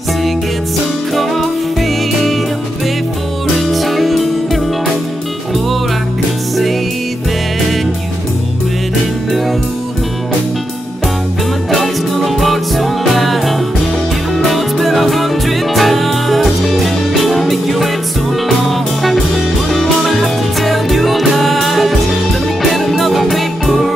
sing it so.